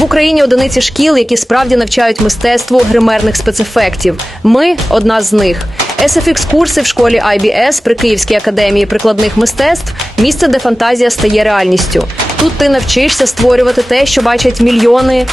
В Україні одиниці шкіл, які справді навчають мистецтву гримерних спецефектів. Ми одна з них. SFX курси в школі IBS при Київській академії прикладних мистецтв місце, де фантазія стає реальністю. Тут ти навчишся створювати те, що бачать мільйони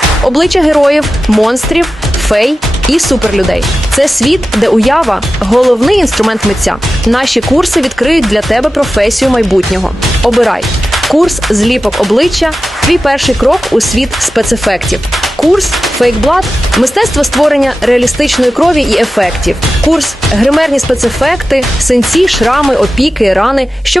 обличчя героїв, монстрів, фей і суперлюдей. Це світ, де уява головний інструмент митця. Наші курси відкриють для тебе професію майбутнього. Обирай курс зліпок обличчя. Твій перший крок у світ спецефектів. Курс фейкблад мистецтво створення реалістичної крові і ефектів. Курс гримерні спецефекти, синці, шрами, опіки, рани, що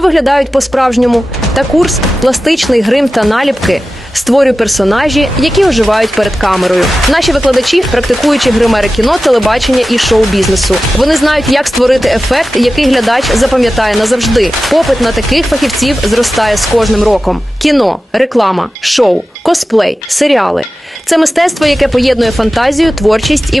виглядають по-справжньому. Та курс пластичний грим та наліпки. Створюй персонажі, які оживають перед камерою. Наші викладачі практикуючі гримери кіно, телебачення і шоу-бізнесу. Вони знають, як створити ефект, який глядач запам'ятає назавжди. Попит на таких фахівців зростає з кожним роком. Кіно, реклама, шоу, косплей, серіали. Це мистецтво, яке поєднує фантазію, творчість і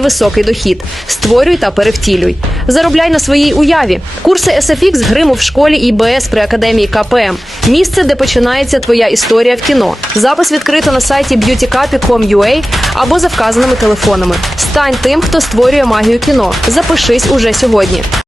високий дохід. Створюй та перевтілюй. Заробляй на своїй уяві. Курси SFX гриму в школі ІБС при академії КПМ. Місце, де починається твоя історія в кіно. Запис відкрито на сайті beautycapі.com.ua або за вказаними телефонами. Стань тим, хто створює магію кіно. Запишись уже сьогодні.